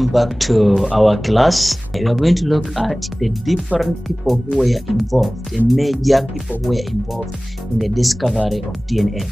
Welcome back to our class. We are going to look at the different people who were involved, the major people who were involved in the discovery of DNA.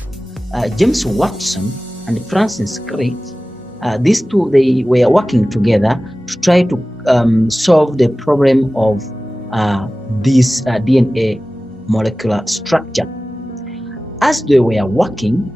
Uh, James Watson and Francis Crick, uh, these two, they were working together to try to um, solve the problem of uh, this uh, DNA molecular structure. As they were working,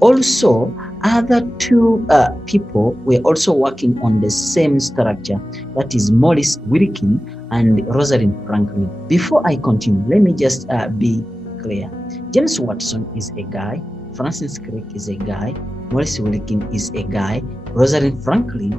also other two uh, people were also working on the same structure that is Maurice Wilkin and Rosalind Franklin. Before I continue, let me just uh, be clear. James Watson is a guy, Francis Crick is a guy, Maurice Wilkin is a guy, Rosalind Franklin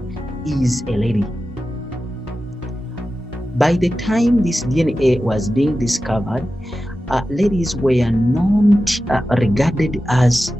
is a lady. By the time this DNA was being discovered, uh, ladies were not uh, regarded as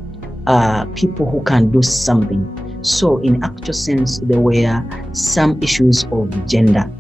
uh, people who can do something. So, in actual sense, there were some issues of gender.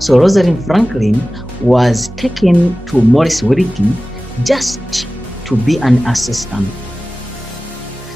So, Rosalind Franklin was taken to Maurice Wilkin just to be an assistant.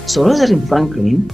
So, Rosalind Franklin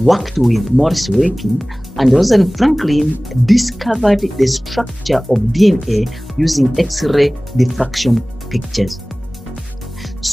worked with Maurice Wilkin, and Rosalind Franklin discovered the structure of DNA using X ray diffraction pictures.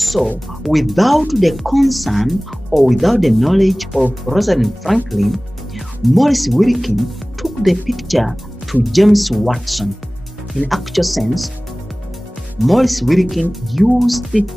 So, without the concern or without the knowledge of Rosalind Franklin, Maurice Wilkin took the picture to James Watson. In actual sense, Maurice Wilkin used the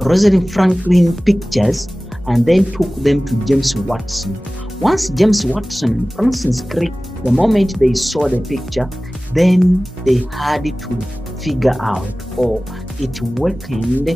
Rosalind Franklin pictures and then took them to James Watson. Once James Watson and Francis Crick, the moment they saw the picture, then they had to figure out or it awakened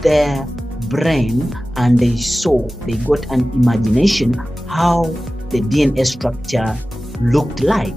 their brain and they saw, they got an imagination how the DNA structure looked like.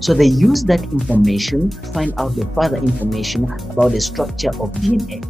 So they used that information to find out the further information about the structure of DNA.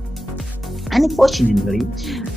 Unfortunately,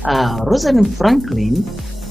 uh, Rosalind Franklin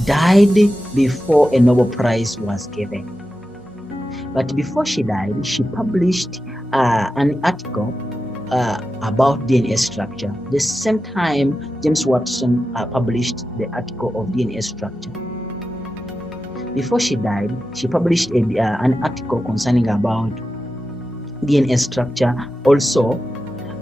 died before a Nobel Prize was given. But before she died, she published uh, an article uh, about DNA structure. The same time, James Watson uh, published the article of DNA structure. Before she died, she published a, uh, an article concerning about DNA structure. Also,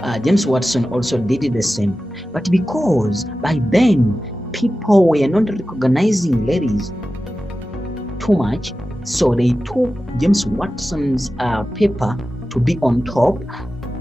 uh, James Watson also did the same. But because by then people were not recognizing ladies too much, so they took James Watson's uh, paper to be on top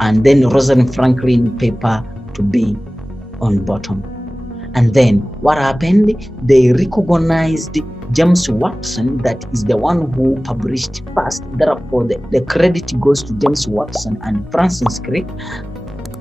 and then Rosalind Franklin paper to be on bottom. And then what happened? They recognized James Watson, that is the one who published first. Therefore, the, the credit goes to James Watson and Francis Crick,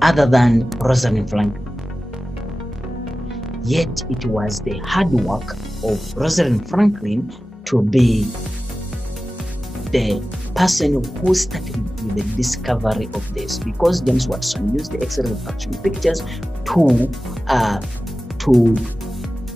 other than Rosalind Franklin. Yet it was the hard work of Rosalind Franklin to be the person who started with the discovery of this because James Watson used the X-ray refraction pictures to uh, to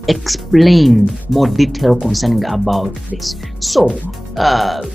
explain more detail concerning about this. So uh,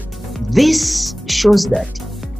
this shows that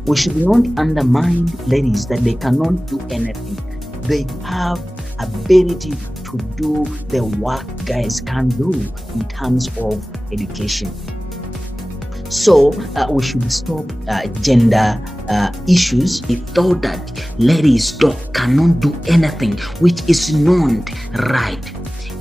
we should not undermine ladies that they cannot do anything. They have ability to do the work guys can do in terms of education. So uh, we should stop uh, gender uh, issues. We thought that ladies don't, cannot do anything, which is not right.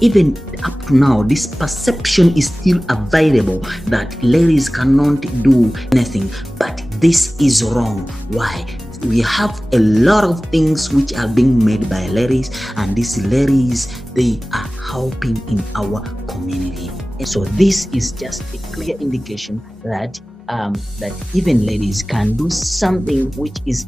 Even up to now, this perception is still available that ladies cannot do anything. But this is wrong. Why? we have a lot of things which are being made by ladies and these ladies they are helping in our community. And so this is just a clear indication that um, that even ladies can do something which is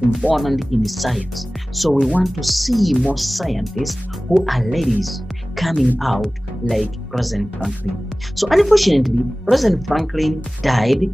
important in science. So we want to see more scientists who are ladies coming out like Rosalind Franklin. So unfortunately Rosalind Franklin died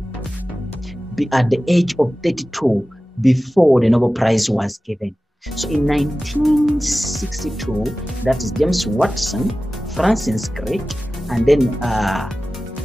at the age of 32 before the Nobel Prize was given. So in 1962, that is James Watson, Francis Crick, and then uh,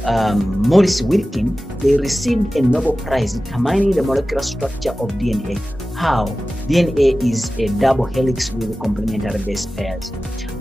um, Maurice Wilkin, they received a Nobel Prize determining the molecular structure of DNA. How DNA is a double helix with complementary base pairs.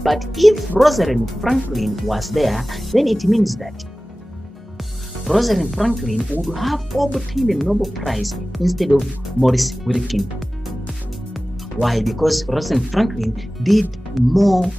But if Rosalind Franklin was there, then it means that Rosalind Franklin would have obtained a Nobel Prize instead of Maurice Wilkins. Why? Because Rosalind Franklin did more,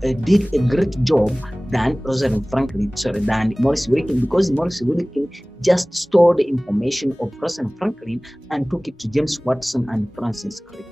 did a great job than Rosalind Franklin, sorry, than Maurice Wilkins, because Maurice Wilkins just stored the information of Rosalind Franklin and took it to James Watson and Francis Crick.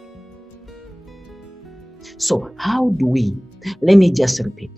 So how do we, let me just repeat.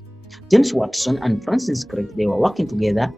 James Watson and Francis Crick, they were working together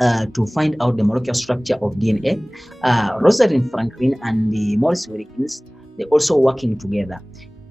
uh, to find out the molecular structure of DNA. Uh, Rosalind Franklin and the Maurice Wilkins, they also working together.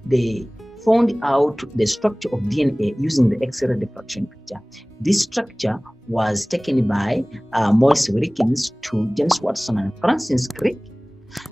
They found out the structure of DNA using the X-ray diffraction picture. This structure was taken by uh, Maurice Wilkins to James Watson and Francis Crick,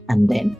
and then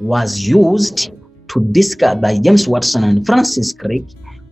was used to discover by James Watson and Francis Crick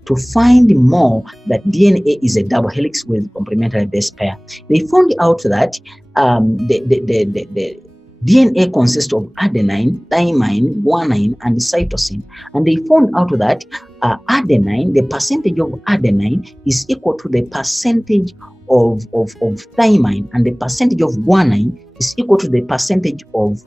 to find more that DNA is a double helix with complementary base pair. They found out that um, the, the, the, the DNA consists of adenine, thymine, guanine, and cytosine. And they found out that uh, adenine, the percentage of adenine is equal to the percentage of, of, of thymine, and the percentage of guanine is equal to the percentage of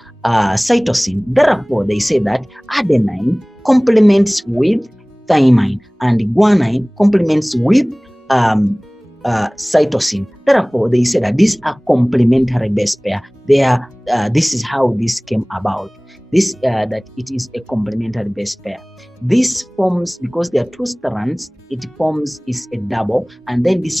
uh, cytosine. Therefore, they say that adenine complements with thymine and guanine complements with um, uh, cytosine. Therefore, they say that these are complementary base pair. They are, uh, this is how this came about. This uh, that it is a complementary base pair. This forms because there are two strands. It forms is a double, and then these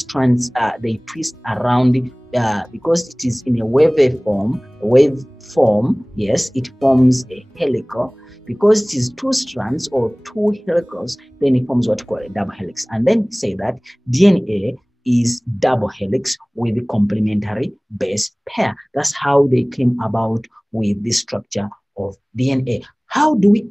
strands uh, they twist around uh, because it is in a wave form. Wave form, yes, it forms a helical because it is two strands or two helicals, then it forms what we call a double helix. And then say that DNA is double helix with a complementary base pair. That's how they came about with this structure of DNA. How do we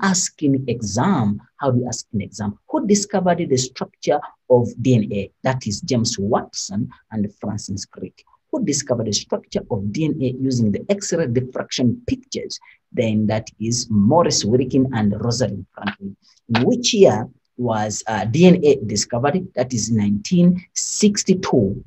ask in exam? How do we ask in exam? Who discovered the structure of DNA? That is James Watson and Francis Crick. Who discovered the structure of DNA using the X-ray diffraction pictures? Then that is Maurice Wilkins and Rosalind Franklin. In which year was uh, DNA discovered? That is 1962.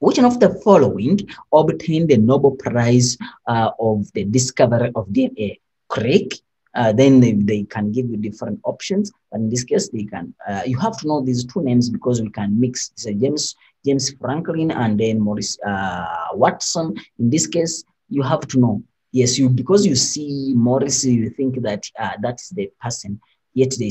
Which of the following obtained the Nobel Prize uh, of the discovery of DNA? Crick. Uh, then they, they can give you different options. But in this case, they can. Uh, you have to know these two names because we can mix. James James Franklin and then Maurice uh, Watson. In this case, you have to know. Yes, you because you see Maurice, you think that uh, that's the person. Yet they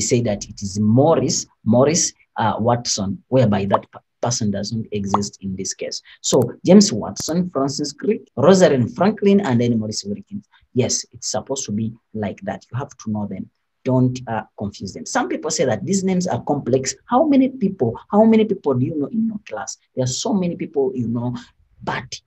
say that it is Morris, Morris uh, Watson, whereby that person doesn't exist in this case. So James Watson, Francis Crick, Rosalind Franklin, and then Maurice Wilkins. Yes, it's supposed to be like that. You have to know them. Don't uh, confuse them. Some people say that these names are complex. How many people, how many people do you know in your class? There are so many people you know, but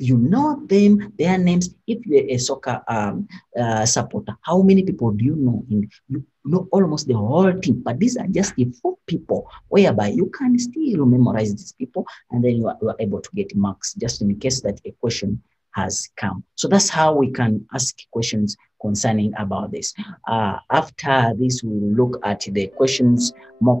you know them, their names. If you're a soccer um, uh, supporter, how many people do you know? In you know almost the whole team, but these are just the four people whereby you can still memorize these people, and then you are, you are able to get marks just in case that a question has come. So that's how we can ask questions concerning about this. Uh, after this, we will look at the questions, more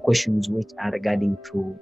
questions which are regarding to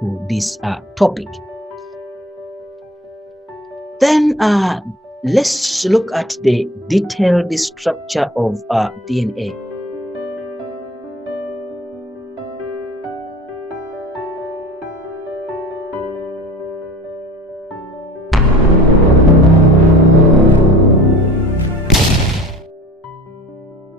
to this uh, topic. Then uh, let's look at the detailed structure of uh, DNA.